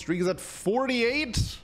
Streak is at 48.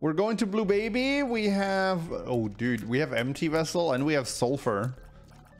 We're going to Blue Baby. We have... Oh, dude. We have Empty Vessel and we have Sulfur.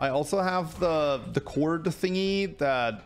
I also have the, the cord thingy that...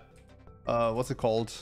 Uh, what's it called?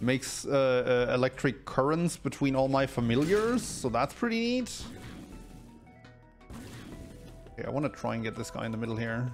Makes uh, uh, electric currents between all my familiars. So that's pretty neat. Okay, I want to try and get this guy in the middle here.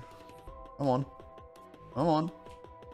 Come on. Come on.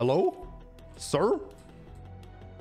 Hello? Sir?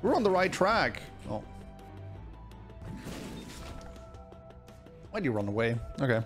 We're on the right track. Oh. Why'd you run away? Okay.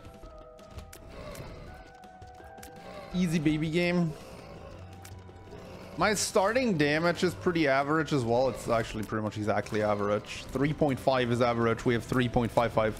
Easy baby game. My starting damage is pretty average as well. It's actually pretty much exactly average. 3.5 is average. We have 3.55.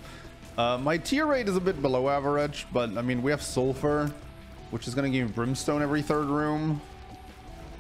Uh, my tear rate is a bit below average, but I mean, we have sulfur, which is going to give brimstone every third room.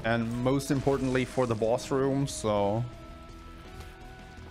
And most importantly for the boss room, so...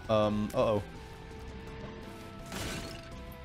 Um, uh-oh.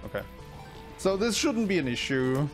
Okay. So this shouldn't be an issue.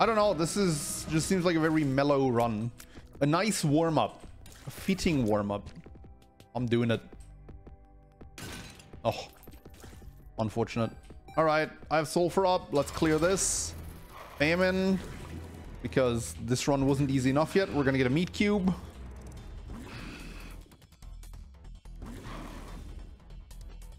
I don't know, this is just seems like a very mellow run. A nice warm-up. A fitting warm-up. I'm doing it. Oh. Unfortunate. Alright, I have sulfur up. Let's clear this. Famine. Because this run wasn't easy enough yet. We're gonna get a meat cube.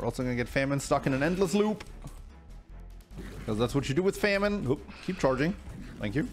We're also gonna get famine stuck in an endless loop. Because that's what you do with famine. Oop, keep charging. Thank you.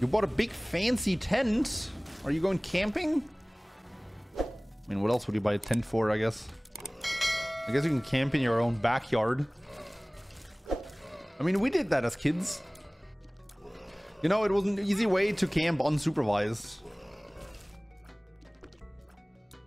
You bought a big fancy tent. Are you going camping? I mean, what else would you buy a tent for, I guess? I guess you can camp in your own backyard. I mean, we did that as kids. You know, it was an easy way to camp unsupervised.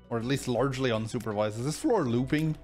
Or at least largely unsupervised. Is this floor looping?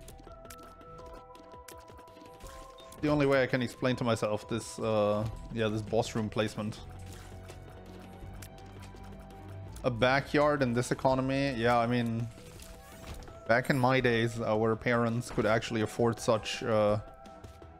The only way I can explain to myself this, uh, yeah, this boss room placement. A backyard in this economy? Yeah, I mean, back in my days, our parents could actually afford such uh,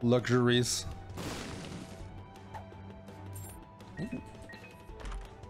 luxuries. Ooh.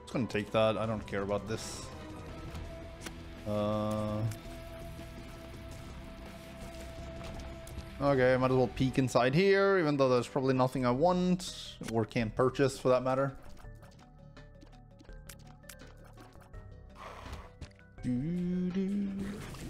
Just gonna take that. I don't care about this. Uh, okay, I might as well peek inside here, even though there's probably nothing I want or can't purchase for that matter.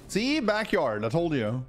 See? Backyard, I told you.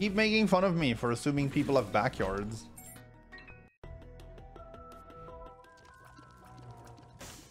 Keep making fun of me for assuming people have backyards.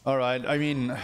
Alright, I mean...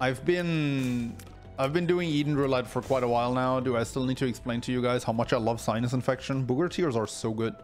I've been I've been doing Eden Roulette for quite a while now. Do I still need to explain to you guys how much I love Sinus Infection? Booger Tears are so good.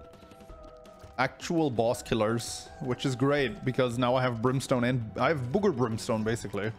Actual boss killers, which is great because now I have Brimstone and I have Booger Brimstone basically.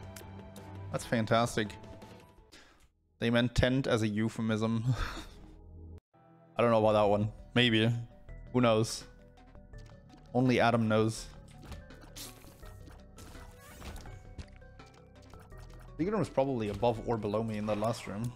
That's fantastic. They meant tent as a euphemism. I don't know about that one. Maybe. Who knows? Only Adam knows. Beacon was probably above or below me in that last room.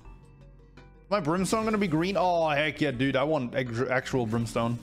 My brimstone gonna be green? Oh, heck yeah, dude. I want actual brimstone.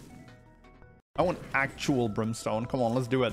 I want actual brimstone. Come on, let's do it.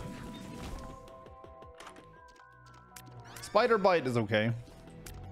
Spider bite is okay.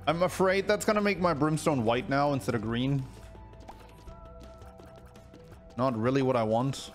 I'm afraid that's gonna make my brimstone white now instead of green. Not really what I want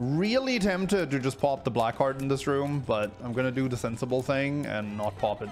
really tempted to just pop the black heart in this room, but I'm gonna do the sensible thing and not pop it.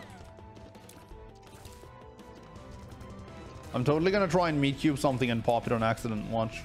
I'm totally gonna try and meat cube something and pop it on accident. Watch.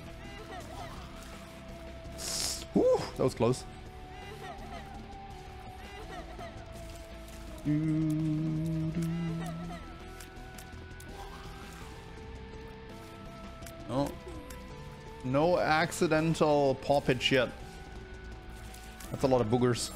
Whew, that was close. Oh. No accidental pop it shit. That's a lot of boogers.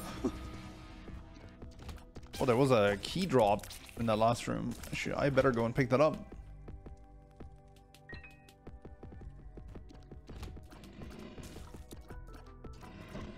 oh, there was a key drop in that last room. Should I better go and pick that up?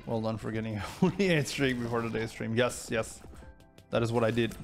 Well done for getting a 48 streak before today's stream. Yes, yes. That is what I did.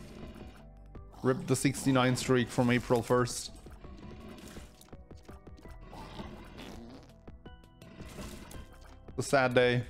Rip the 69 streak from April 1st. a sad day.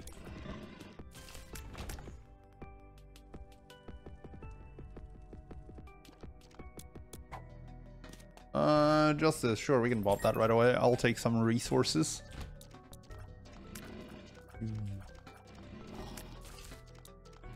Justice. Uh, sure, we can bop that right away. I'll take some resources.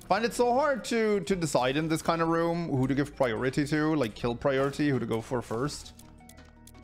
Find it so hard to to decide in this kind of room who to give priority to, like kill priority, who to go for first.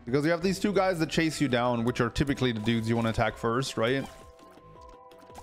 Because you have these two guys that chase you down, which are typically the dudes you want to attack first, right?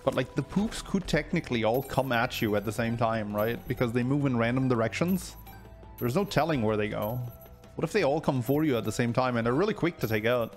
But like the poops could technically all come at you at the same time, right? Because they move in random directions. There's no telling where they go. What if they all come for you at the same time and they're really quick to take out?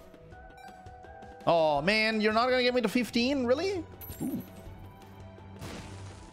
Oh man, you're not gonna get me to 15? Really? Ooh.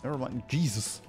Never mind. Jesus.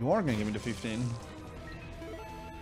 You are gonna give me to 15.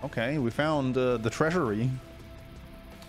Okay, we found uh, the treasury.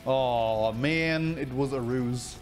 Oh man, it was a ruse.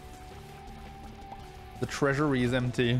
The treasury is empty.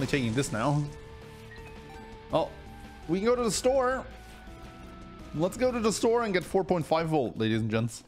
Definitely taking this now. Oh, we can go to the store. Let's go to the store and get 4.5 volt, ladies and gents.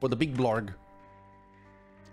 For the big blarg.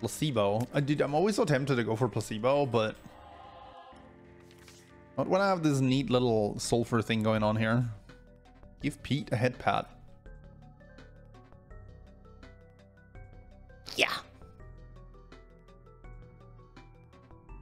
Placebo. I did, I'm always so tempted to go for placebo, but not when I have this neat little sulfur thing going on here. Give Pete a head pat.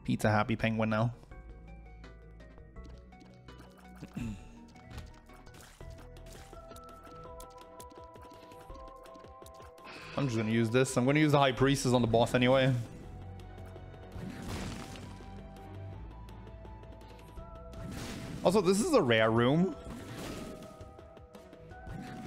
Pete's a happy penguin now. I'm just gonna use this. I'm gonna use the High Priestess on the boss anyway. Also, this is a rare room.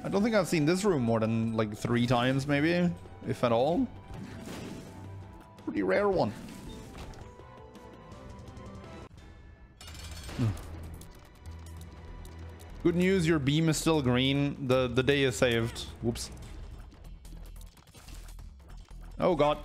I don't think I've seen this room more than like three times maybe, if at all. Pretty rare one. Good news, your beam is still green. The the day is saved. Whoops. Oh god.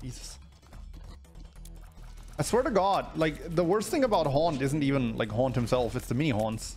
Jesus. I swear to god, like the worst thing about Haunt isn't even like Haunt himself, it's the mini Haunts.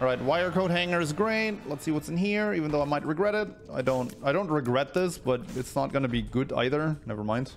Alright, wire coat hanger is great. Let's see what's in here, even though I might regret it. I don't I don't regret this, but it's not gonna be good either. Never mind.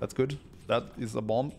That's good. That is a bomb.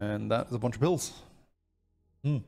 And that is a bunch of pills. Hmm.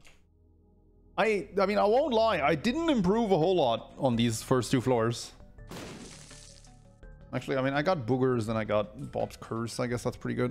I I mean I won't lie, I didn't improve a whole lot on these first two floors. Actually, I mean I got boogers and I got Bob's curse. I guess that's pretty good.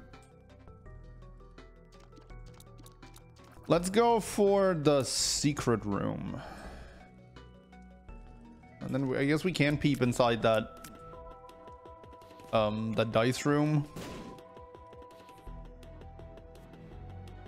Let's go for the secret room. And then we, I guess we can peep inside that um that dice room.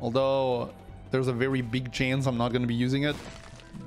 Although there's a very big chance I'm not going to be using it,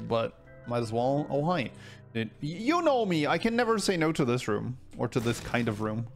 but might as well. Oh, hi. It, you know me. I can never say no to this room or to this kind of room.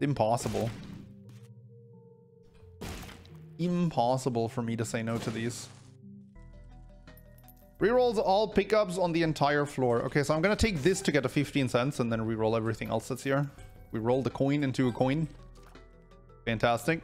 Impossible. Impossible for me to say no to these. Rerolls all pickups on the entire floor. Okay, so I'm gonna take this to get a 15 cents and then reroll everything else that's here. We roll the coin into a coin. Fantastic.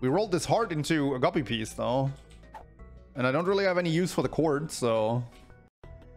We rolled this heart into a guppy piece though. And I don't really have any use for the cord, so...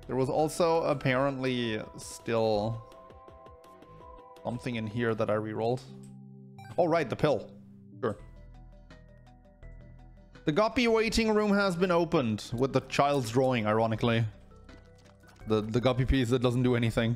There was also apparently still something in here that I re-rolled. Oh right, the pill. Sure. The guppy waiting room has been opened with the child's drawing, ironically. The, the guppy piece that doesn't do anything.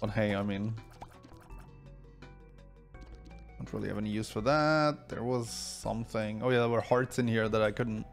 But hey, I mean, don't really have any use for that. There was something. Oh yeah, there were hearts in here that I couldn't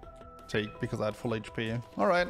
take because I had full HP. All right.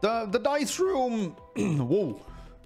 The the dice room. Whoa,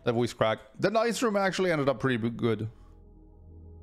that voice crack. The dice room actually ended up pretty good.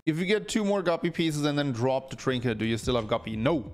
If you get two more guppy pieces and then drop the trinket, do you still have guppy? No.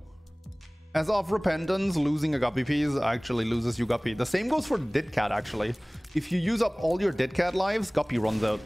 As of repentance, losing a guppy piece actually loses you guppy. The same goes for dead cat actually. If you use up all your dead cat lives, guppy runs out.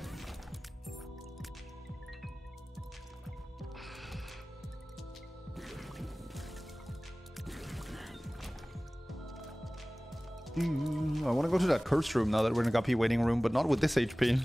Hmm, I want to go to that curse room now that we're in a guppy waiting room, but not with this HP.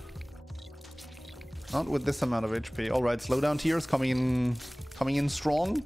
Not with this amount of HP. All right, slow down tears coming in, coming in strong.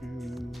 Hmm.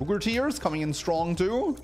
Booger tears coming in strong too.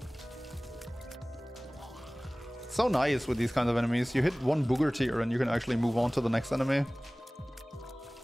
So nice with these kinds of enemies. You hit one booger tear and you can actually move on to the next enemy.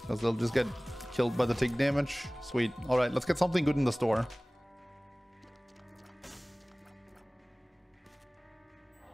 Because they'll just get killed by the tick damage. Sweet. Alright, let's get something good in the store.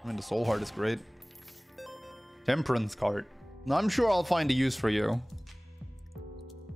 I mean, the soul heart is great. Temperance card. I'm sure I'll find a use for you.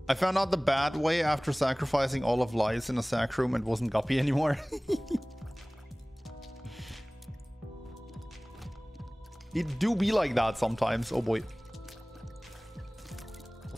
I found out the bad way after sacrificing all of lies in a sack room. It wasn't Guppy anymore. it do be like that sometimes. Oh boy.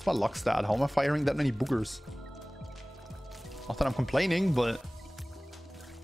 What's my luck stat? How am I firing that many boogers? Not that I'm complaining, but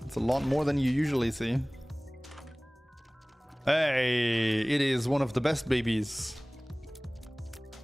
it's a lot more than you usually see. Hey, it is one of the best babies.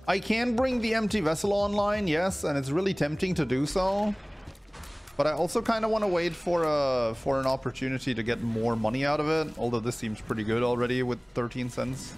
I can bring the empty vessel online, yes, and it's really tempting to do so. But I also kind of want to wait for a for an opportunity to get more money out of it. Although this seems pretty good already with 13 cents.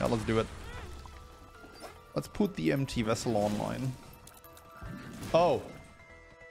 Yeah, let's do it. Let's put the empty vessel online. Oh.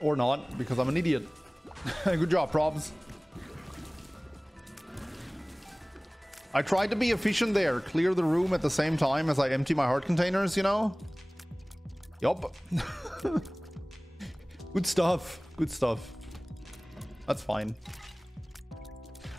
Or not, because I'm an idiot. good job, probs. I tried to be efficient there. Clear the room at the same time as I empty my heart containers, you know? Yup. Good stuff. Good stuff. That's fine.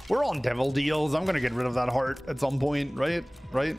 We're on devil deals. I'm gonna get rid of that heart at some point, right? Right?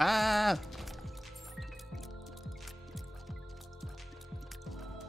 Ah!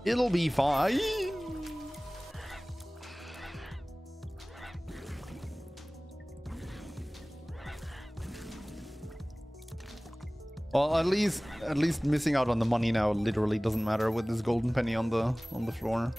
It'll be fine. Well, at least at least missing out on the money now literally doesn't matter with this golden penny on the on the floor.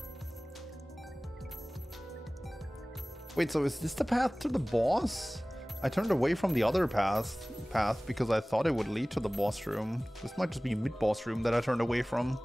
Wait, so is this the path to the boss? I turned away from the other path path because I thought it would lead to the boss room. This might just be a mid-boss room that I turned away from.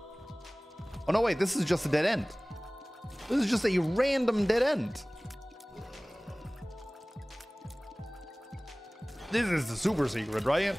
Oh no, wait, this is just a dead end. This is just a random dead end. This is the super secret, right?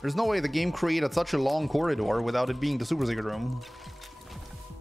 There's no way the game created such a long corridor without it being the super secret room.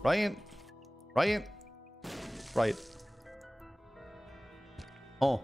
Right? Right? Right. Oh.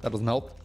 That doesn't help.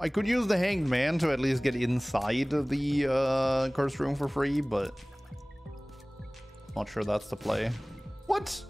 I could use the hanged man to at least get inside the uh, curse room for free, but not sure that's the play. What?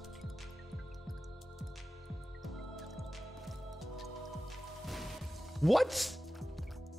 What?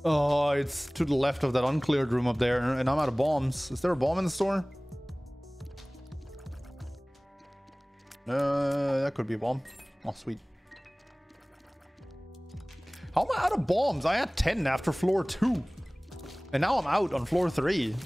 Oh, it's to the left of that uncleared room up there, and I'm out of bombs. Is there a bomb in the store? Uh, that could be a bomb. Oh, sweet. How am I out of bombs? I had 10 after floor 2. And now I'm out on floor 3.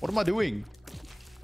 What am I doing?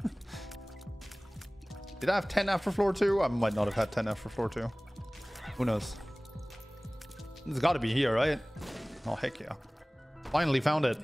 Did I have 10 after floor 2? I might not have had 10 after floor 2. Who knows? It's got to be here, right? Oh, heck yeah. Finally found it.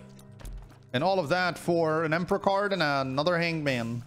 And all of that for an Emperor card and another Hangman.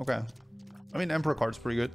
Okay. I mean, Emperor card's pretty good.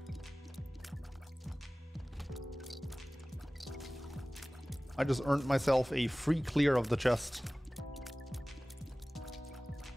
I just earned myself a free clear of the chest.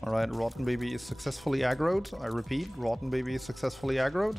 Alright, Rotten Baby is successfully aggroed. I repeat, Rotten Baby is successfully aggroed.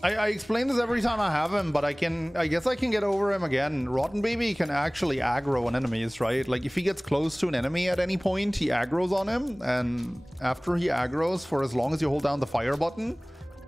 I, I, explain this every time I have him, but I can, I guess I can get over him again. Rotten Baby can actually aggro on enemies, right? Like if he gets close to an enemy at any point, he aggroes on him. And after he aggroes, for as long as you hold down the fire button,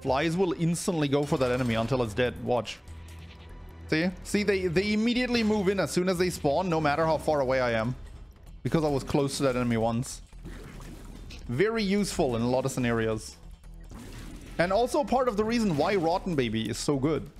flies will instantly go for that enemy until it's dead. Watch. See? See, they, they immediately move in as soon as they spawn, no matter how far away I am. Because I was close to that enemy once. Very useful in a lot of scenarios. And also part of the reason why Rotten Baby is so good.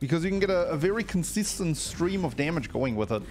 Because you can get a, a very consistent stream of damage going with it.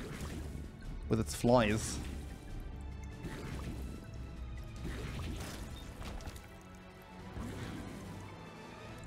With its flies.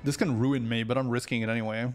This can ruin me, but I'm risking it anyway.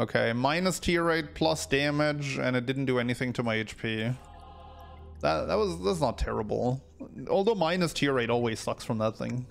Okay, minus tear rate plus damage, and it didn't do anything to my HP. That that was that's not terrible. Although minus tear rate always sucks from that thing.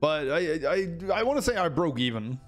But I I I want to say I broke even.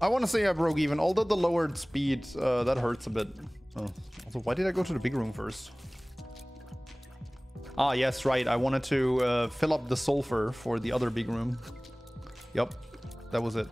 I want to say I broke even, although the lowered speed, uh, that hurts a bit. Oh. Also, why did I go to the big room first? Ah, yes, right. I wanted to uh, fill up the sulfur for the other big room. Yep, that was it.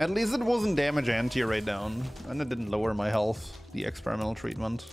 At least it wasn't damage and rate down, and it didn't lower my health, the experimental treatment.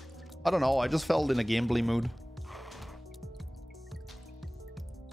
I don't know, I just felt in a gambly mood.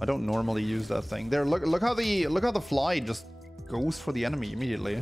I don't normally use that thing. There, look, look how the look how the fly just goes for the enemy immediately.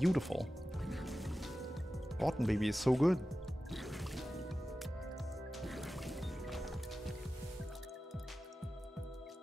Beautiful. Rotten baby is so good.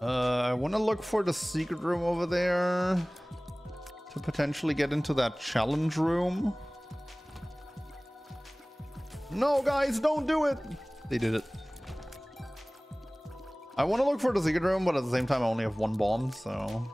Uh, I want to look for the secret room over there to potentially get into that challenge room. No, guys, don't do it. They did it. I want to look for the secret room, but at the same time, I only have one bomb, so...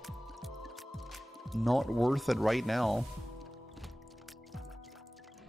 Not worth it right now.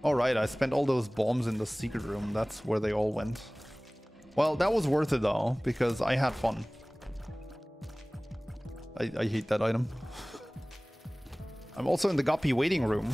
Alright, I spent all those bombs in the secret room. That's where they all went. Well, that was worth it, though, because I had fun. I, I hate that item. I'm also in the Guppy waiting room.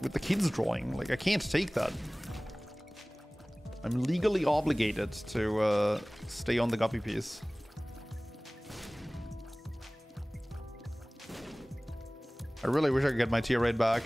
With the kids drawing. Like, I can't take that. I'm legally obligated to uh, stay on the guppy piece. I really wish I could get my tear rate back.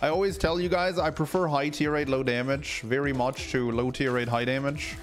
I always tell you guys I prefer high tear rate, low damage very much to low tear rate, high damage.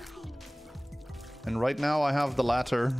And right now I have the latter.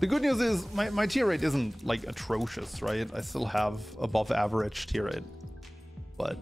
The good news is my, my tear rate isn't like atrocious, right? I still have above average tear rate. But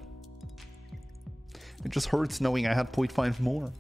it just hurts knowing I had 0.5 more.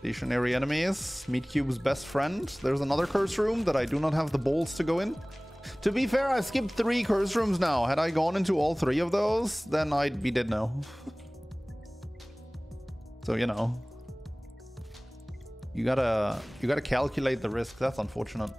Stationary enemies. Meat Cube's best friend. There's another curse room that I do not have the balls to go in. To be fair, I've skipped three curse rooms now. Had I gone into all three of those, then I'd be dead now. so, you know. You gotta, you gotta calculate the risk. That's unfortunate.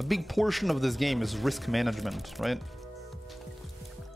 a big portion of this game is risk management, right?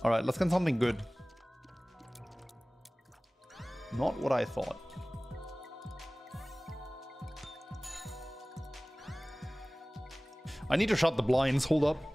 All right, let's get something good. Not what I thought. I need to shut the blinds. Hold up.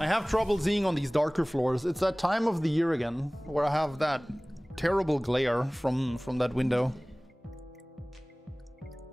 I have trouble seeing on these darker floors. It's that time of the year again where I have that terrible glare from from that window.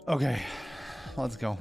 Okay, let's go.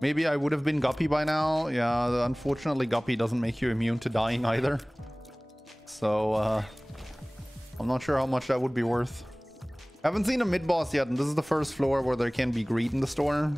Maybe I would have been Guppy by now. Yeah, unfortunately Guppy doesn't make you immune to dying either. So, uh, I'm not sure how much that would be worth. I haven't seen a mid-boss yet, and this is the first floor where there can be greed in the store.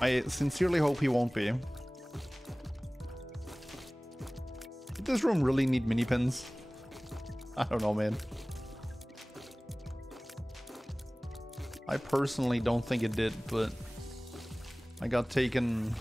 I sincerely hope he won't be. Did this room really need mini pins? I don't know, man. I personally don't think it did, but I got taken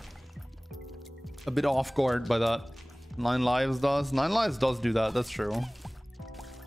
a bit off guard by that. Nine lives does. Nine lives does do that, that's true.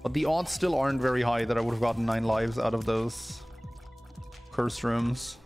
But the odds still aren't very high that I would have gotten nine lives out of those curse rooms.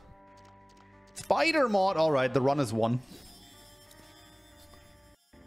Spider mod! Alright, the run is won.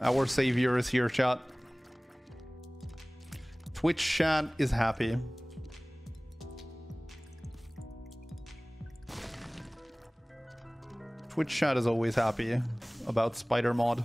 Our savior is here, chat. Twitch chat is happy. Twitch chat is always happy about spider mod.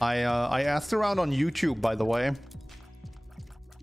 I uh, I asked around on YouTube, by the way,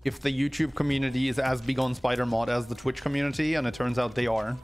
if the YouTube community is as big on spider mod as the Twitch community, and it turns out they are.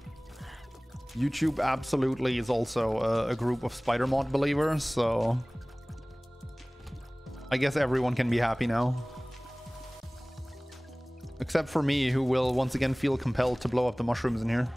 YouTube absolutely is also a, a group of spider mod believers, so I guess everyone can be happy now. Except for me, who will once again feel compelled to blow up the mushrooms in here.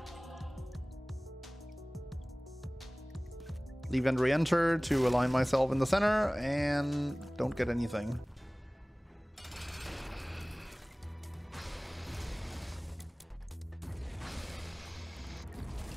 Leave and re-enter to align myself in the center, and don't get anything.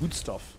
Good stuff.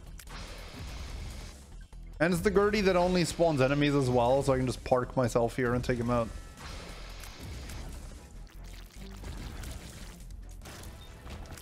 And it's the Gurdy that only spawns enemies as well, so I can just park myself here and take him out.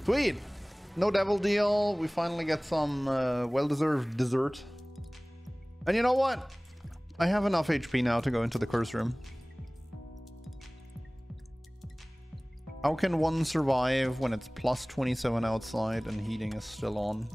Sweet! No devil deal. We finally get some uh, well-deserved dessert. And you know what? I have enough HP now to go into the curse room. How can one survive when it's plus 27 outside and heating is still on?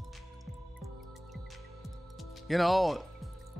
You know,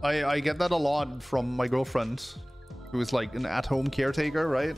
I, I get that a lot from my girlfriend, who is like an at-home caretaker, right?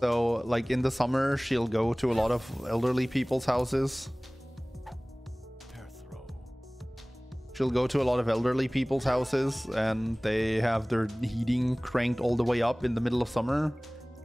So, like in the summer, she'll go to a lot of elderly people's houses. She'll go to a lot of elderly people's houses and they have their heating cranked all the way up in the middle of summer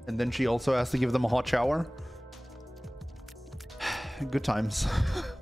and then she also has to give them a hot shower. Good times.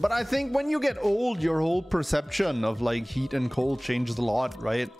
but I think when you get old, your whole perception of like heat and cold changes a lot, right?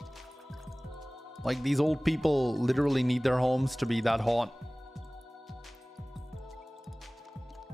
Like these old people literally need their homes to be that hot.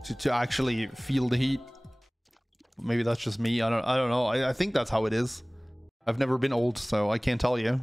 To, to actually feel the heat. Maybe that's just me. I don't I don't know. I, I think that's how it is. I've never been old, so I can't tell you.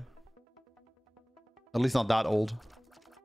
At least not that old.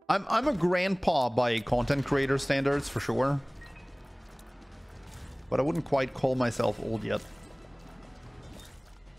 I'm, I'm a grandpa by content creator standards for sure. But I wouldn't quite call myself old yet.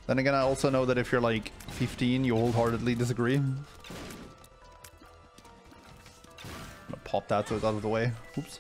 Then again, I also know that if you're like 15, you wholeheartedly disagree. I'm gonna pop that so it's out of the way. Oops.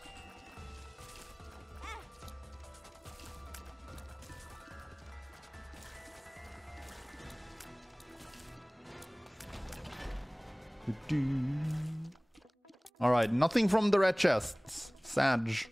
All right, nothing from the red chests. Sag.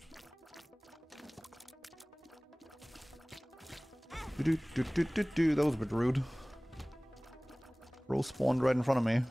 Do, do, do, do, do, That was a bit rude. Rose spawned right in front of me.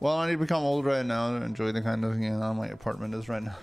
Well, I need to become old right now to enjoy the kind of, you know, my apartment is right now.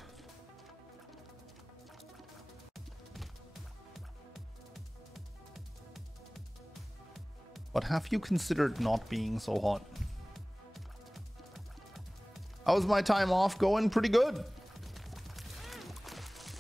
But have you considered not being so hot? How's my time off going? Pretty good.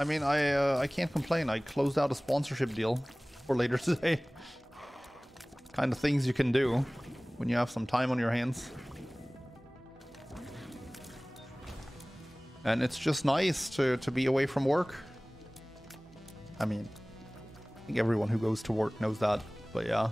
I mean, I uh, I can't complain. I closed out a sponsorship deal for later today. kind of things you can do when you have some time on your hands. And it's just nice to, to be away from work. I mean, I think everyone who goes to work knows that, but yeah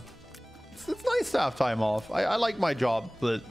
it's, it's nice to have time off. I, I like my job, but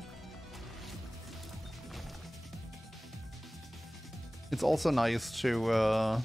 it's also nice to uh,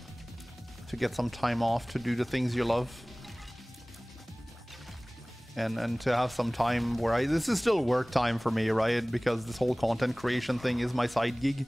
to get some time off to do the things you love. And, and to have some time where I this is still work time for me right because this whole content creation thing is my side gig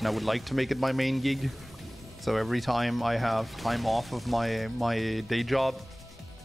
and I would like to make it my main gig so every time I have time off of my my day job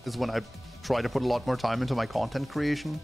is when I try to put a lot more time into my content creation.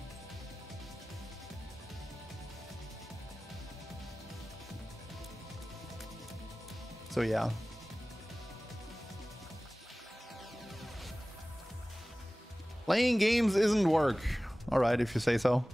So yeah. Playing games isn't work. Alright, if you say so.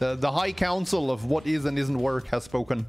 The, the High Council of what is and isn't work has spoken.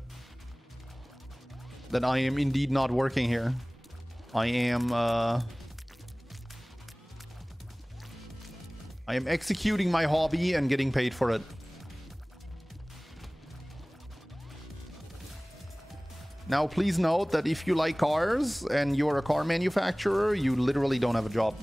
That I am indeed not working here. I am, uh... I am executing my hobby and getting paid for it. Now, please note that if you like cars and you're a car manufacturer, you literally don't have a job.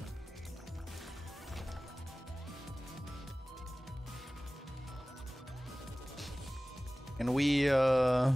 Can we, uh...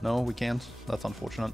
No, we can't. That's unfortunate.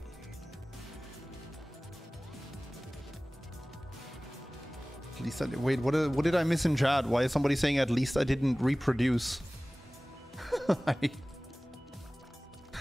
At least I wait, what, what did I miss in chat? Why is somebody saying at least I didn't reproduce?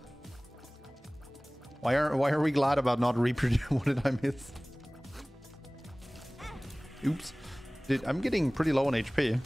why are why are we glad about not reproducing? what did I miss? Oops. Did, I'm getting pretty low on HP.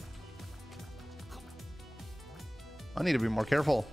I need to be more careful.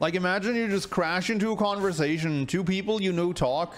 Like imagine you just crash into a conversation, two people you know talk,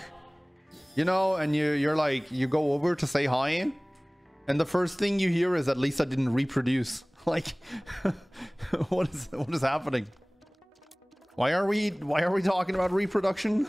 You know, and you, you're like, you go over to say hi, and the first thing you hear is at least I didn't reproduce. Like, what is what is happening? Why are we why are we talking about reproduction?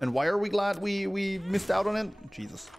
And why are we glad we we missed out on it? Jesus.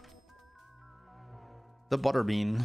The butterbean.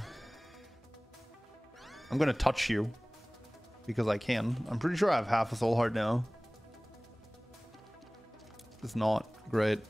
I'm gonna touch you because I can. I'm pretty sure I have half a soul heart now. It's not great.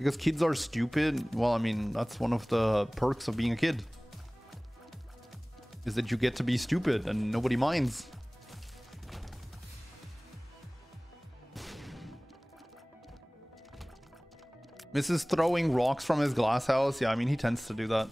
Because kids are stupid. Well, I mean, that's one of the perks of being a kid. Is that you get to be stupid and nobody minds. Mrs. throwing rocks from his glass house. Yeah, I mean, he tends to do that.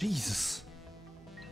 Jesus.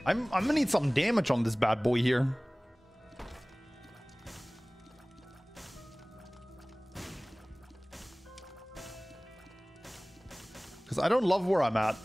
I'm, I'm gonna need some damage on this bad boy here. Because I don't love where I'm at.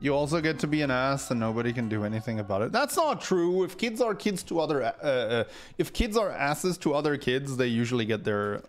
You also get to be an ass and nobody can do anything about it. That's not true. If kids are kids to other, uh, uh, if kids are asses to other kids, they usually get their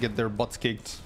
get their butts kicked.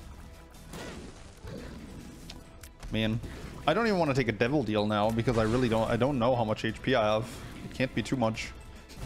Man, I don't even want to take a devil deal now because I really don't. I don't know how much HP I have. It can't be too much.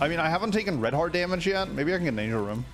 I mean, I haven't taken red heart damage yet. Maybe I can get an angel room.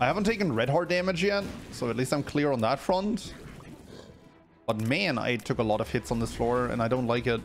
I haven't taken red heart damage yet, so at least I'm clear on that front. But man, I took a lot of hits on this floor and I don't like it.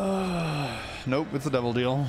Nope, it's a devil deal.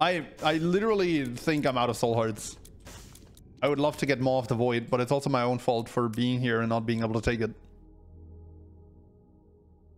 I I literally think I'm out of soul hearts. I would love to get more of the void, but it's also my own fault for being here and not being able to take it.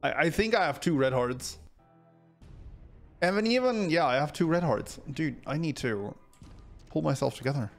I, I think I have two red hearts. And then even, yeah, I have two red hearts. Dude, I need to pull myself together.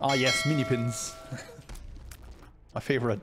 Ah yes, mini pins. My favorite.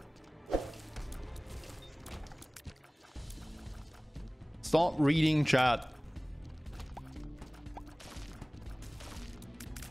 Stop reading chat.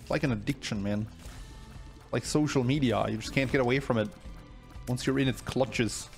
It's like an addiction, man. Like social media. You just can't get away from it once you're in its clutches.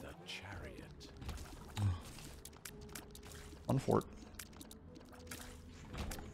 The chariot. On fort.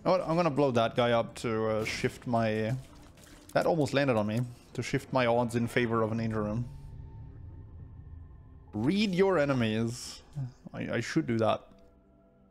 I'm gonna blow that guy up to uh, shift my... That almost landed on me. To shift my odds in favor of an interim. Read your enemies. I, I should do that.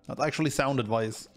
That's actually sound advice.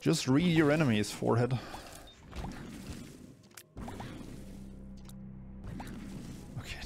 Just read your enemies, forehead.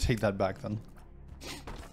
Take that back then.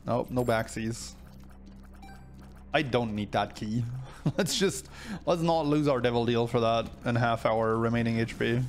Nope, no backsies. I don't need that key. let's just, let's not lose our devil deal for that and half our remaining HP.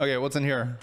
Okay, what's in here?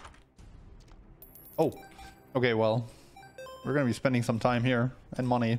Oh, okay, well, we're gonna be spending some time here and money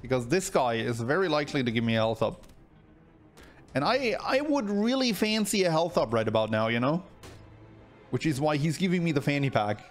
because this guy is very likely to give me health up. And I, I would really fancy a health up right about now, you know? Which is why he's giving me the fanny pack.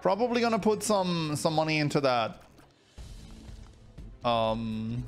Probably gonna put some, some money into that. Um,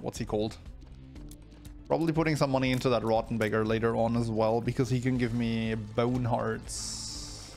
what's he called? Probably putting some money into that Rotten Beggar later on as well, because he can give me bone hearts.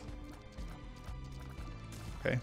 Okay.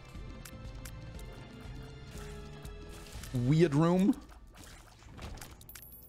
Weird room.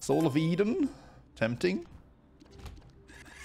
Soul all of Eden. Tempting.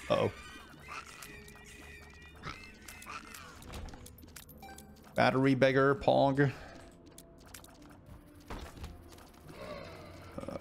Uh oh Battery beggar, Pog. Uh,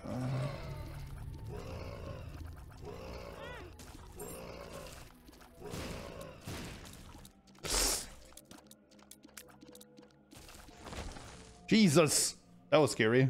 Jesus! That was scary.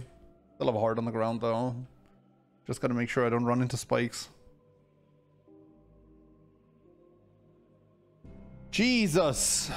Still have a heart on the ground though. Just gotta make sure I don't run into spikes. Jesus!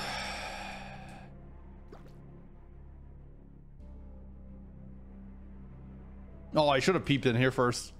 Oh, I should have peeped in here first.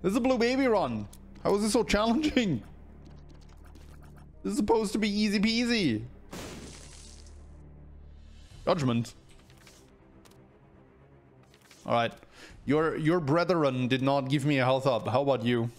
This is a blue baby run. How is this so challenging? This is supposed to be easy peasy. Judgment. Alright. Your your brethren did not give me a health up. How about you?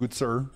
Good sir.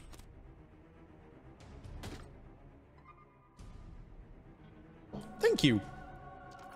Thank you.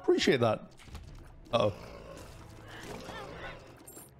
Appreciate that. Uh oh.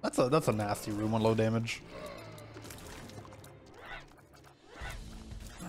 That's a that's a nasty room on low damage.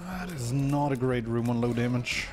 That is not a great room on low damage.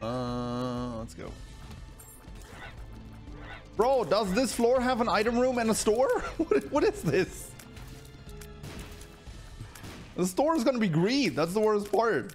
Uh, let's go. Bro, does this floor have an item room and a store? what, is this? The store is gonna be green. That's the worst part.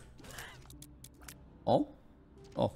Oh? Oh.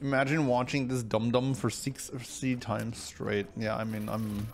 Imagine watching this dum dum for six three times straight. Yeah, I mean, I'm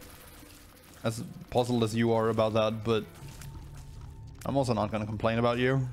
as puzzled as you are about that, but I'm also not gonna complain about you.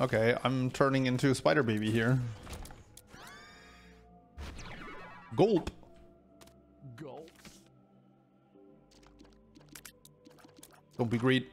Okay, I'm turning into Spider Baby here. Gulp. Gulp. Don't be greedy.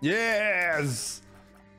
Yes!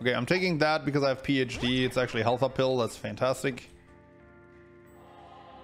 Okay, I'm taking that because I have PhD. It's actually health up uphill. That's fantastic.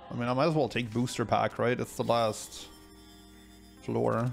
I mean, I might as well take booster pack, right? It's the last floor.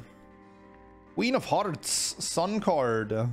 Queen of Hearts, Sun card.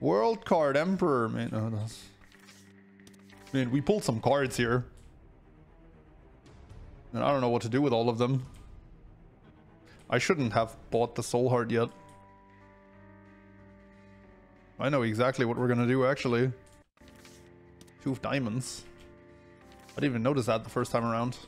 World card, Emperor. Man, oh, that's... Man, we pulled some cards here. And I don't know what to do with all of them. I shouldn't have bought the soul heart yet. I know exactly what we're gonna do, actually. Two of diamonds. I didn't even notice that the first time around.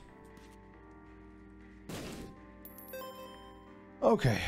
Okay.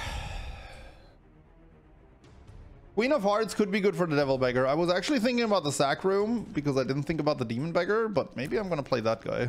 Queen of Hearts could be good for the Devil Beggar. I was actually thinking about the Sack Room because I didn't think about the Demon Beggar, but maybe I'm gonna play that guy.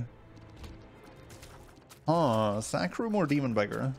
Huh, Sack Room or Demon Beggar?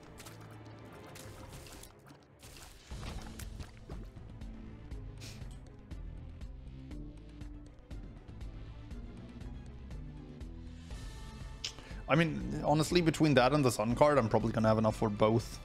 I mean, honestly, between that and the Sun card, I'm probably gonna have enough for both.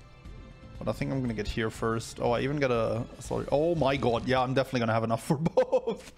But I think I'm gonna get here first. Oh, I even got a... Sorry. Oh my god. Yeah, I'm definitely gonna have enough for both.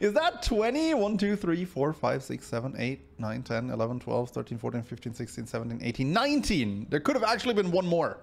Is that 20? 1, 2, 3, 4, 5, 6, 7, 8, 9, 10, 11, 12, 13, 14, 15, 16, 17, 18, 19. There could have actually been one more.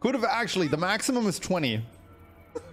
Could have actually. The maximum is 20.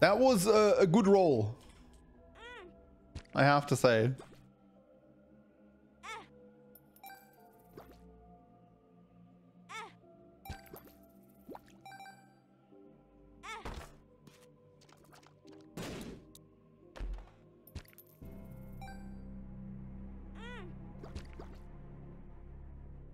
that was a, a good roll. I have to say.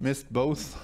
Missed both.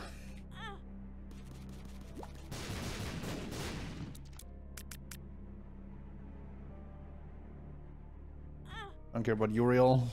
Don't care about Uriel.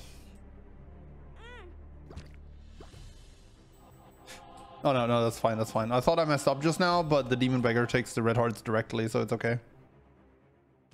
Oh, no, no, that's fine, that's fine. I thought I messed up just now, but the Demon Beggar takes the red hearts directly, so it's okay.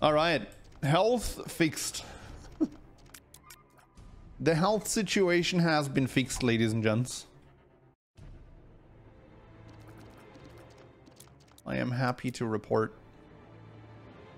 Alright, health fixed. the health situation has been fixed, ladies and gents. I am happy to report.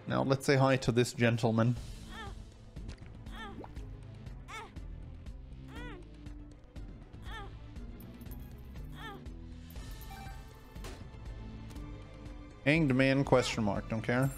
Now let's say hi to this gentleman. Hanged man question mark, don't care.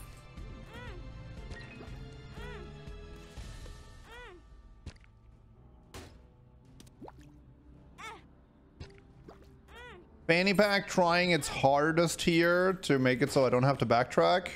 Fanny pack trying its hardest here to make it so I don't have to backtrack.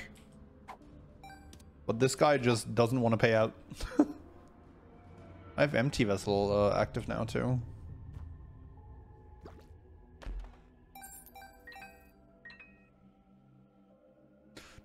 But this guy just doesn't want to pay out. I have empty vessel uh, active now too.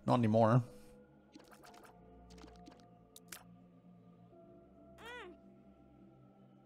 Not anymore.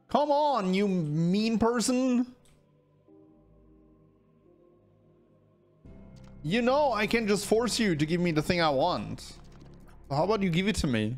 Come on, you mean person! You know I can just force you to give me the thing I want. How about you give it to me?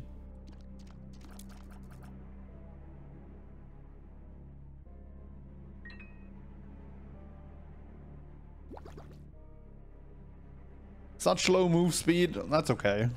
Such low move speed, that's okay.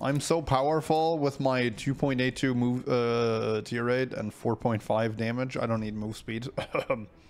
I'm so powerful with my 2.82 move uh, tear rate and 4.5 damage. I don't need move speed.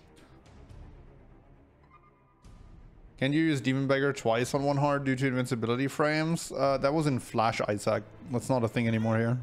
Can you use Demon Beggar twice on one heart due to invincibility frames? Uh, that was in Flash Isaac. That's not a thing anymore here.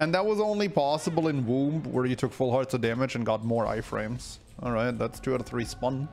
And that was only possible in Womb, where you took full hearts of damage and got more iframes. Alright, that's 2 out of 3 spun.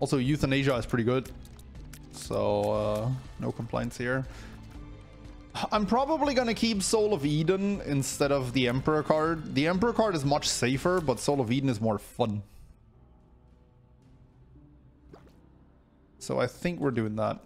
Also, Euthanasia is pretty good. So, uh, no complaints here. I'm probably gonna keep Soul of Eden instead of the Emperor card. The Emperor card is much safer, but Soul of Eden is more fun. So I think we're doing that.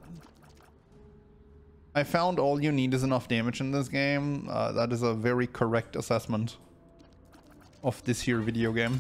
I found all you need is enough damage in this game. Uh, that is a very correct assessment of this here video game.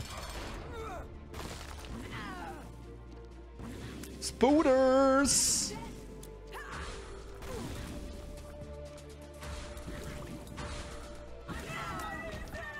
Spooters!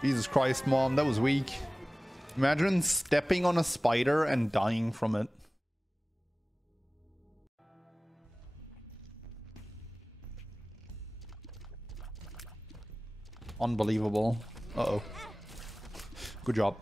Jesus Christ, mom, that was weak. Imagine stepping on a spider and dying from it. Unbelievable. Uh-oh. Good job.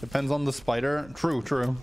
Depends on the spider. True, true.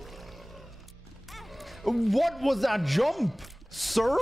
What was that jump, sir?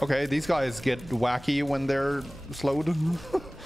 Okay, these guys get wacky when they're slowed.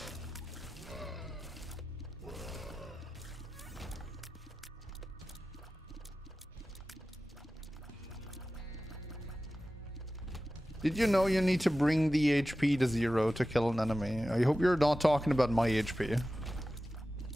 Did you know you need to bring the HP to zero to kill an enemy? I hope you're not talking about my HP.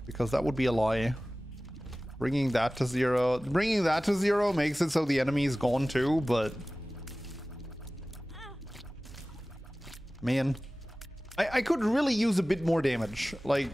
Because that would be a lie. Bringing that to zero. Bringing that to zero makes it so the enemy is gone too, but... Man. I, I could really use a bit more damage. Like...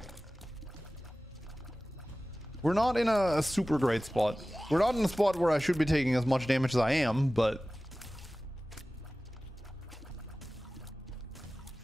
We're not in a, a super great spot. We're not in a spot where I should be taking as much damage as I am, but...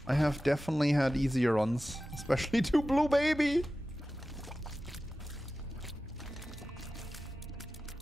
I have definitely had easier runs, especially to Blue Baby.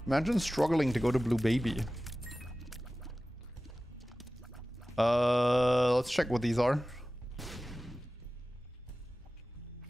Imagine struggling to go to Blue Baby. Uh, let's check what these are.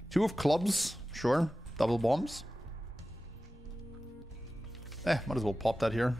Two of clubs, sure. Double bombs. Eh, might as well pop that here.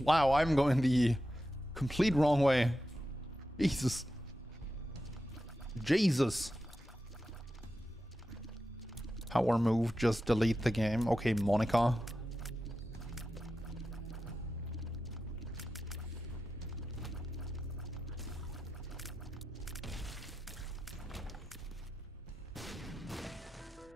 Wow, I'm going the complete wrong way. Jesus. Jesus. Power move, just delete the game. Okay, Monica.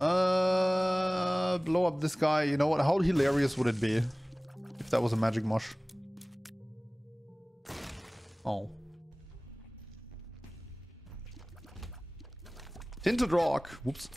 Uh, blow up this guy. You know what? How hilarious would it be if that was a magic mush? Oh. Tinted rock. Whoops.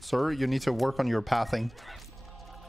Sir, you need to work on your pathing.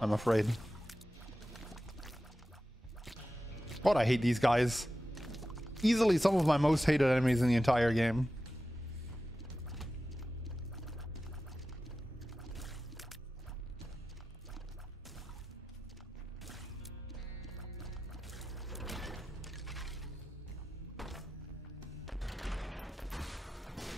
I'm afraid. God, I hate these guys. Easily some of my most hated enemies in the entire game.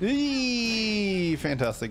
Eee, fantastic.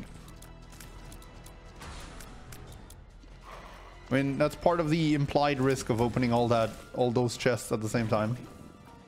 I mean, that's part of the implied risk of opening all that, all those chests at the same time.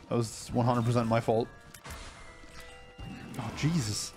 That was 100% my fault. Oh, Jesus.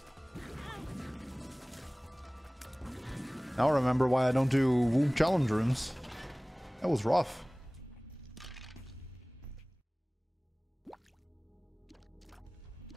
Now I remember why I don't do challenge rooms. That was rough.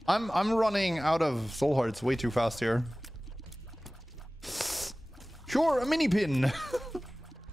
I'm I'm running out of soul hearts way too fast here. Sure, a mini pin.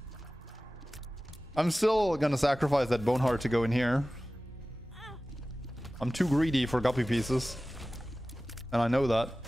I'm still gonna sacrifice that bone heart to go in here. I'm too greedy for guppy pieces. And I know that.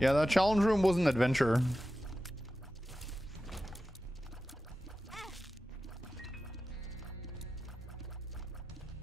Yeah, that challenge room was an adventure.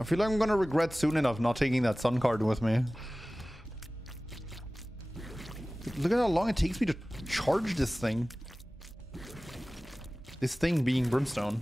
I feel like I'm gonna regret soon enough not taking that sun card with me. Look at how long it takes me to charge this thing. This thing being brimstone.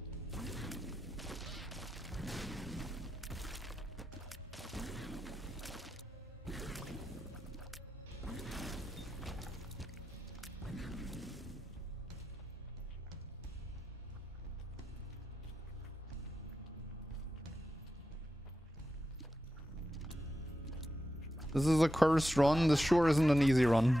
Run. This sure isn't an easy run.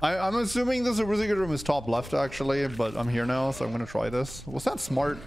I, am assuming the super secret room is top left actually, but I'm here now, so I'm gonna try this. Was that smart?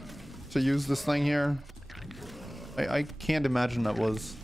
to use this thing here? I, I can't imagine that was.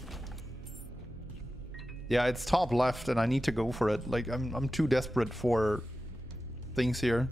Yeah, it's top left and I need to go for it. Like, I'm, I'm too desperate for things here.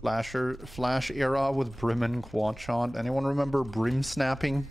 Flasher, Flash era with Brim and Quad Shot. Anyone remember Brim snapping?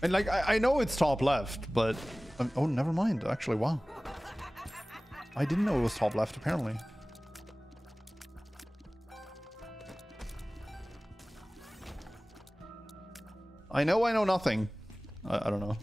And like, I, I know it's top left, but um, oh, never mind. Actually, wow. I didn't know it was top left, apparently. I know I know nothing. I, I don't know.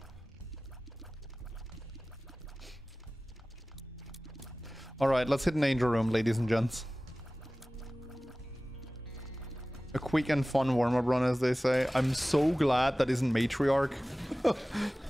Alright, let's hit an angel room, ladies and gents. A quick and fun warm-up run, as they say. I'm so glad that isn't Matriarch.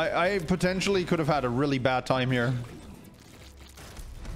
I, I potentially could have had a really bad time here.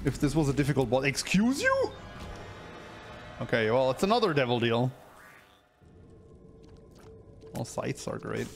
If this was a difficult boss. Excuse you? Okay, well, it's another devil deal. Well, sights are great.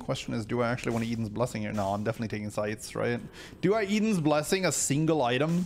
Question is, do I actually want Eden's Blessing here? No, I'm definitely taking sights, right? Do I Eden's Blessing a single item?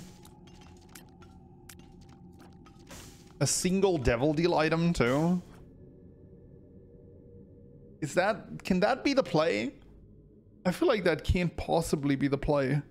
A single devil deal item too? Is that... Can that be the play? I feel like that can't possibly be the play.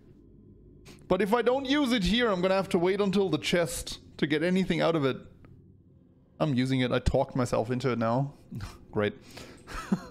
But if I don't use it here, I'm gonna have to wait until the chest to get anything out of it. I'm using it. I talked myself into it now. Great.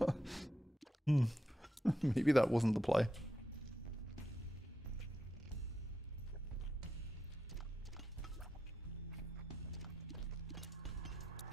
hmm. Maybe that wasn't the play.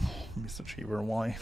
Mr. Cheever, why?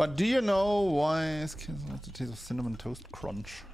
But do you know why it's a taste of cinnamon toast crunch?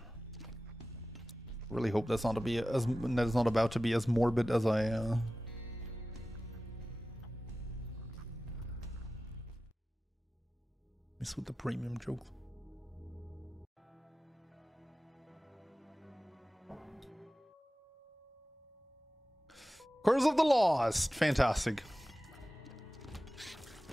Really hope that's not to be as that's not about to be as morbid as I uh, miss with the premium joke. Curse of the Lost, fantastic.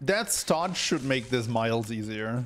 That start should make this miles easier.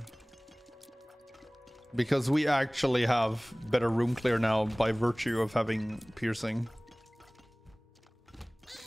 Because we actually have better room clear now by virtue of having piercing.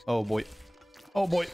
Oh boy. Oh boy.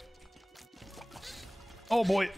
Oh boy.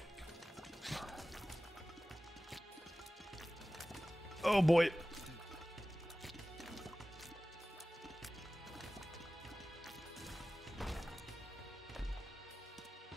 Oh boy.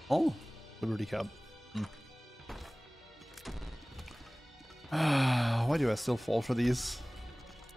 Oh, Liberty Cap. Hmm. Why do I still fall for these?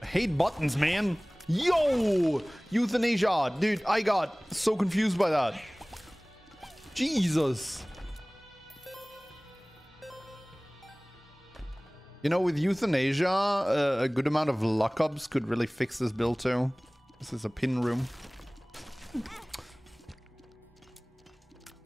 I hate buttons, man. Yo! Euthanasia! Dude, I got so confused by that. Jesus. You know, with Euthanasia, uh, a good amount of luck-ups could really fix this build too. This is a pin room.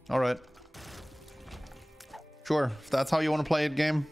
Alright. Sure, if that's how you want to play it, game.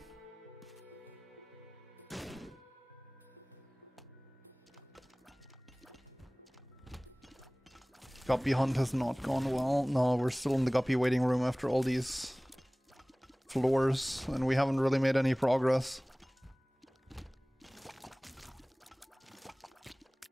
Guppy hunt has not gone well. No, we're still in the Guppy waiting room after all these floors, and we haven't really made any progress.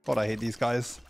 God, I hate these guys.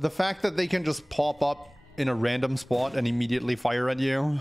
The fact that they can just pop up in a random spot and immediately fire at you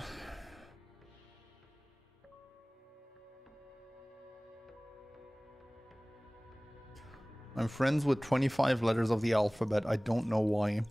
I'm friends with 25 letters of the alphabet. I don't know why.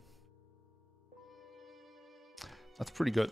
That's pretty good.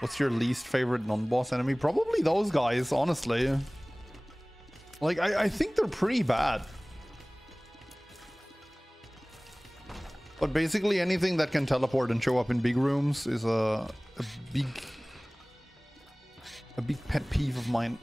What's your least favorite non-boss enemy? Probably those guys, honestly. Like, I, I think they're pretty bad. But basically anything that can teleport and show up in big rooms is a, a big... A big pet peeve of mine.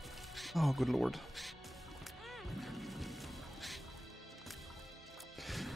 Oh, good lord.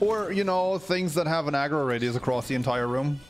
Or, you know, things that have an aggro radius across the entire room.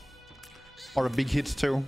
Are a big hit too.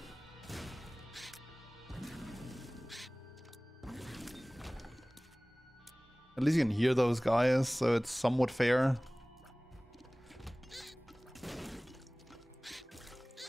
At least you can hear those guys, so it's somewhat fair.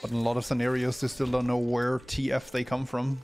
But in a lot of scenarios, they still don't know where TF they come from.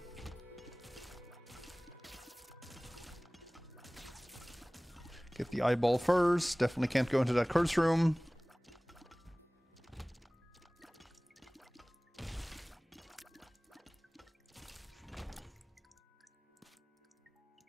Get the eyeball first. Definitely can't go into that curse room.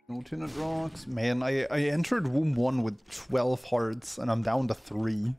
No tinted rocks. Man, I, I entered Womb 1 with 12 hearts and I'm down to 3.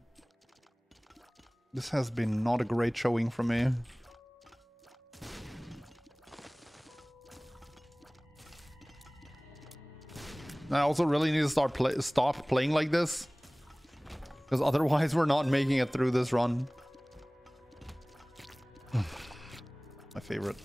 This has been not a great showing for me. I also really need to start play stop playing like this. Because otherwise we're not making it through this run. My favorite.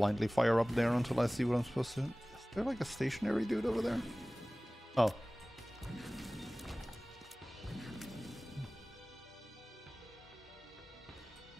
Blindly fire up there until I see what I'm supposed to. Is there like a stationary dude over there? Oh.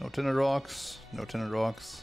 No tinted rocks. No tinted rocks.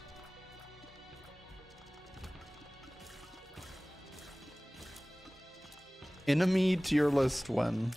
Enemy tier list when?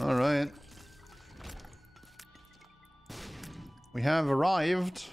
All We have arrived.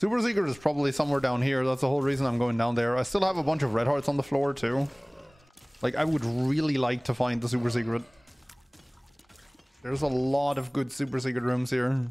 Super Secret is probably somewhere down here. That's the whole reason I'm going down there. I still have a bunch of red hearts on the floor too. Like, I would really like to find the Super Secret. There's a lot of good Super Secret rooms here.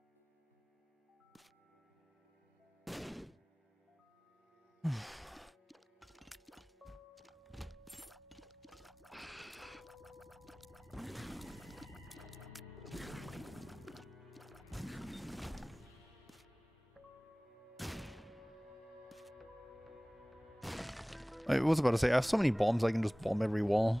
About to say, I have so many bombs I can just bomb every wall.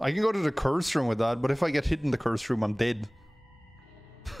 I can go to the curse room with that, but if I get hit in the curse room, I'm dead.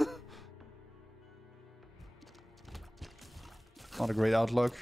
Not a great outlook.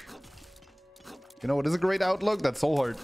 You know what is a great outlook? That's Soul heart.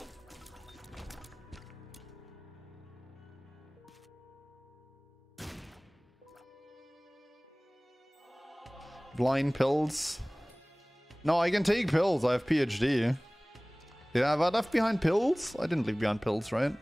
Blind pills. No, I can take pills. I have PhD. Did I have I left behind pills? I didn't leave behind pills, right?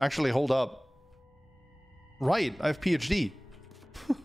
Actually, hold up. Right, I have PhD.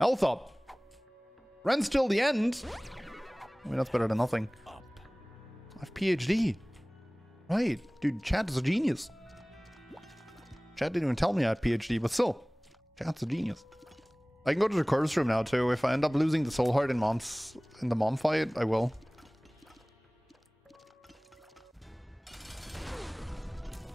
Health up. Runs till the end. I mean, that's better than nothing. I have PhD. Right. Dude, Chad is a genius. Chad didn't even tell me I had PhD, but still. Chad's a genius. I can go to the curse room now, too. If I end up losing the soul heart in mom's in the mom fight, I will.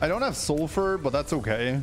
I don't have sulfur, but that's okay.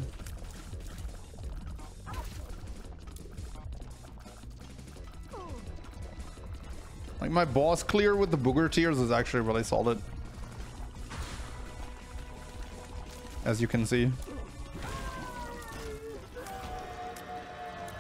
Like my boss clear with the booger tears is actually really solid. As you can see.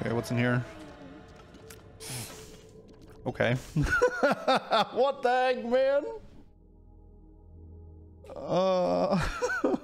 Okay, what's in here? Okay. what the heck, man? Uh...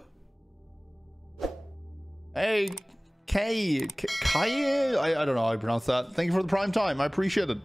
hey, K, K, I, I don't know how I pronounce that. Thank you for the prime time. I appreciate it.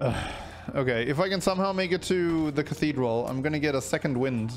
Uh, okay, if I can somehow make it to the cathedral, I'm gonna get a second wind.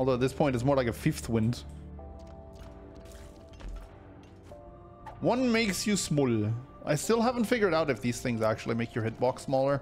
Although at this point it's more like a fifth wind. One makes you small. I still haven't figured out if these things actually make your hitbox smaller.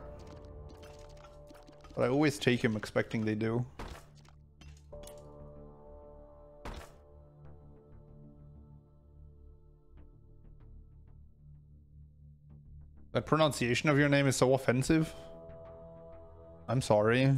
But I always take him expecting they do. That pronunciation of your name is so offensive. I'm sorry.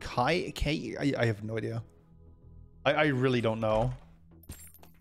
Kai? K? I, I have no idea. I, I really don't know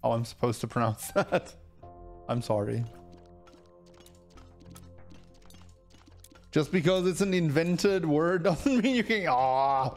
how I'm supposed to pronounce that. I'm sorry. Just because it's an invented word doesn't mean you can... Ah,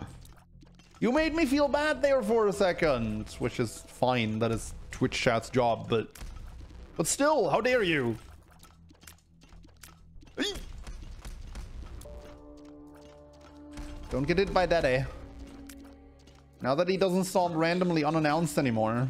You made me feel bad there for a second. Which is fine. That is Twitch chat's job, but... But still, how dare you? Don't get hit by that, eh? Now that he doesn't spawn randomly unannounced anymore,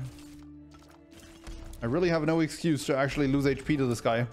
I really have no excuse to actually lose HP to this guy.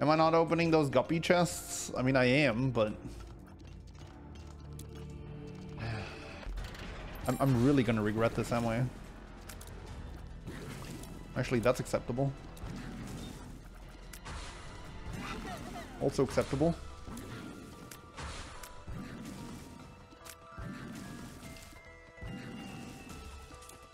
Am I not opening those guppy chests? I mean, I am, but... I'm, I'm really gonna regret this, am I? Actually, that's acceptable. Also acceptable.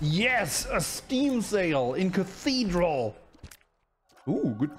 Yes, a Steam sale in Cathedral. Ooh, good,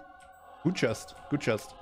good chest, good chest.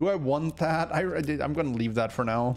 Do I want that? I, I I'm gonna leave that for now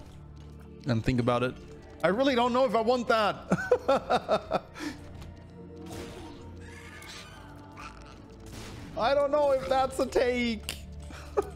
and think about it. I really don't know if I want that. I don't know if that's a take.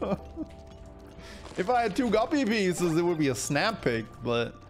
if I had two guppy pieces, it would be a snap pick, but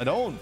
I don't.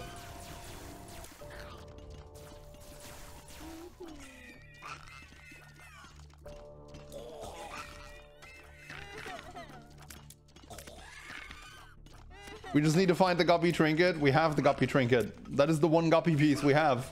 We just need to find the guppy trinket. We have the guppy trinket. That is the one guppy piece we have.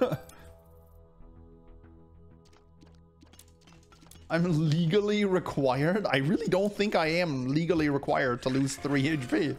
I'm legally required? I really don't think I am legally required to lose 3 HP.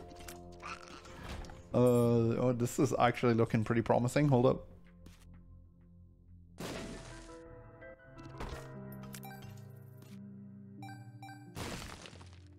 Uh, oh, this is actually looking pretty promising. Hold up.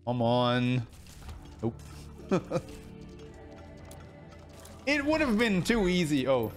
Come on. Nope. it would have been too easy. Oh.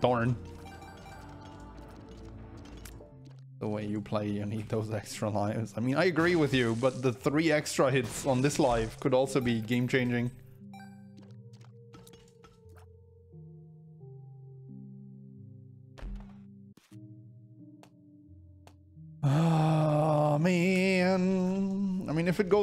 Darn. the way you play, you need those extra lives. I mean, I agree with you, but the three extra hits on this live could also be game-changing.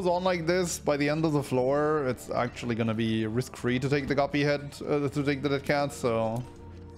Goes on like this, by the end of the floor, it's actually gonna be risk-free to take the guppy head, uh, to take the dead cat, so...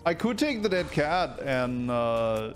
I could take the dead cat and uh,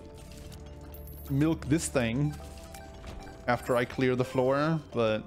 milk this thing after I clear the floor, but...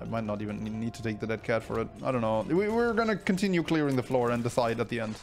I might not even need to take the dead cat for it. I don't know. We, we're gonna continue clearing the floor and decide at the end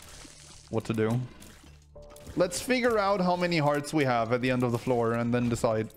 what to do. Let's figure out how many hearts we have at the end of the floor and then decide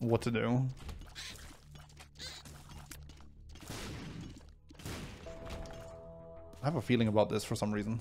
what to do. I have a feeling about this for some reason.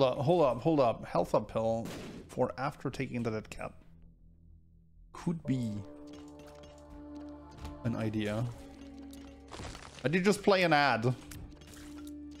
Hold up, hold up, hold up. Health up pill for after taking the dead cat. Could be an idea. I did just play an ad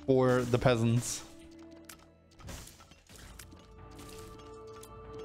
for the peasants.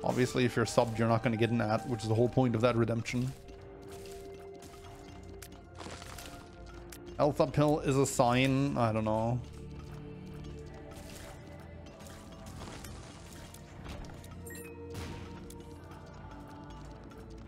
Obviously, if you're subbed, you're not going to get an ad, which is the whole point of that redemption. Health up pill is a sign. I don't know.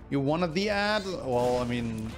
You wanted the ad? Well, I mean,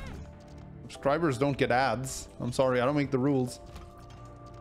subscribers don't get ads. I'm sorry, I don't make the rules.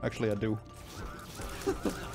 Actually, I do.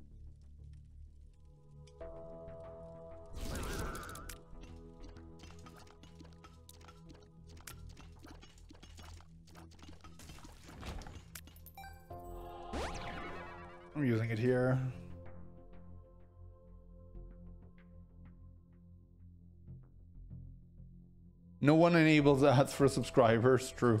No one enables ads for subscribers, true.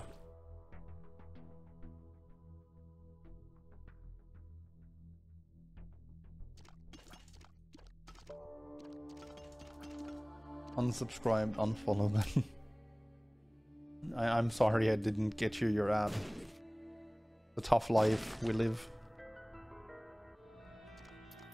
Unsubscribe, unfollow them. I, am sorry I didn't get you your ad. The tough life we live.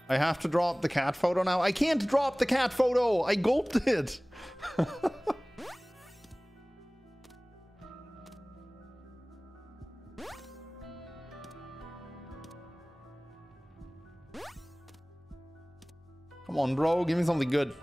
I have to drop the cat photo now. I can't drop the cat photo. I gulped it. Come on, bro. Give me something good.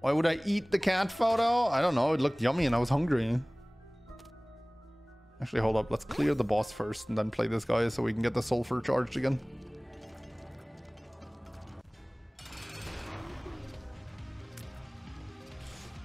Why would I eat the cat photo? I don't know. It looked yummy and I was hungry. Actually, hold up. Let's clear the boss first and then play this guy so we can get the sulfur charged again.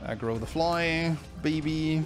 Aggro the fly, baby.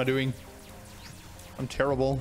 Am I doing? I'm terrible.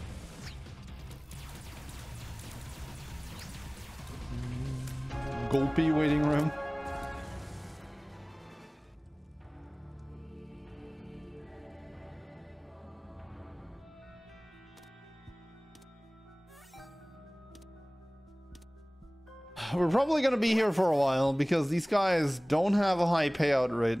Probably going to be here for a while because these guys don't have a high payout rate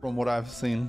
from what I've seen.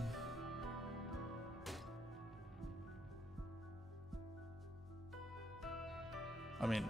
I mean,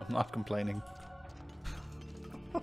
I'm not complaining.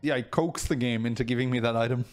yeah, I coaxed the game into giving me that item.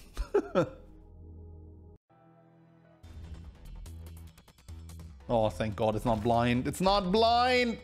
thank god it's not blind. It's not blind!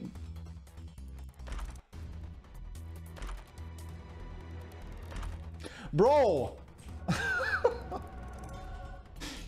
Bro!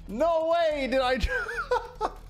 no way did I...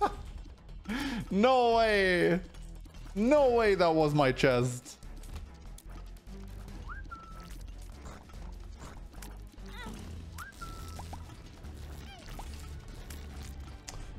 no way! No way that was my chest.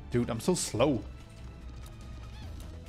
Dude, I'm so slow.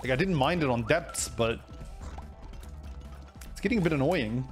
Like, I didn't mind it on depths, but... It's getting a bit annoying.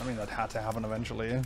I mean, that had to happen eventually.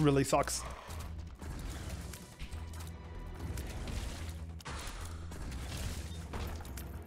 Really sucks.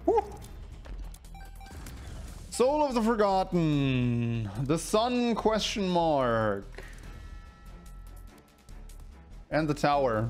Woo. Soul of the Forgotten. The Sun question mark. And the tower.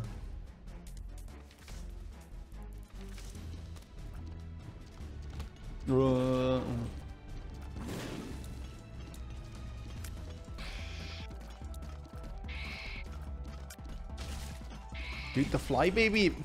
Dude, fly baby.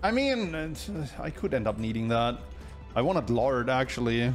I mean, uh, I could end up needing that. I wanted Lord, actually.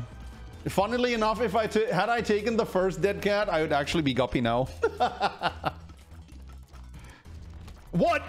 Funnily enough, if I had I taken the first dead cat, I would actually be Guppy now. what?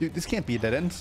Dude, this can't be a dead end.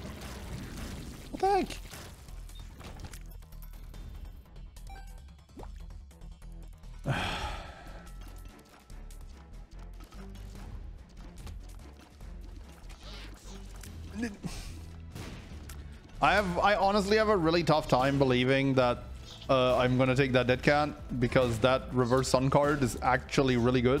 Honestly have a really tough time believing that uh, I'm gonna take that dead cat because that reverse sun card is actually really good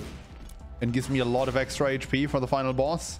and gives me a lot of extra HP for the final boss.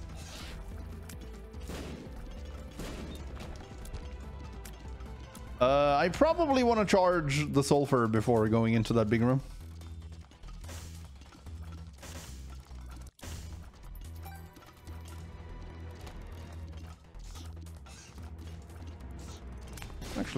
Uh, I probably want to charge the sulfur before going into that big room.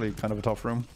Actually, kind of a tough room.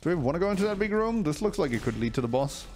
Do we want to go into that big room? This looks like it could lead to the boss.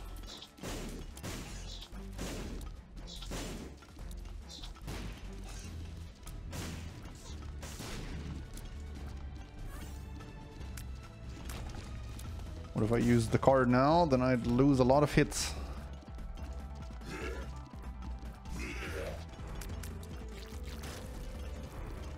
What if I use the card now? Then I'd lose a lot of hits.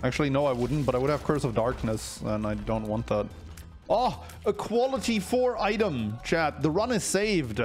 Actually, no, I wouldn't, but I would have Curse of Darkness, and I don't want that. Oh, a quality 4 item, chat. The run is saved.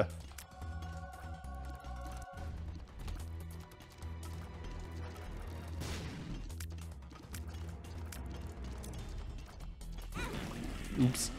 Oops.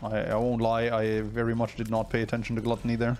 I, I won't lie, I very much did not pay attention to Gluttony there.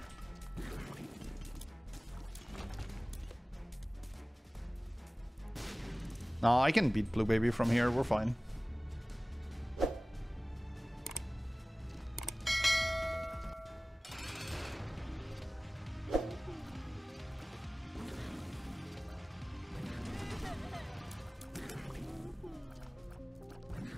No, I can beat Blue Baby from here. We're fine.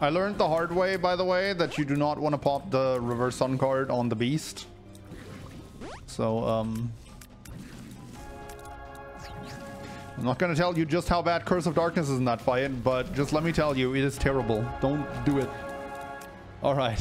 I learned the hard way, by the way, that you do not want to pop the reverse sun card on the beast. So, um... I'm not gonna tell you just how bad Curse of Darkness is in that fight, but just let me tell you, it is terrible. Don't do it. Alright.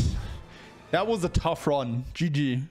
That was a tough run. GG.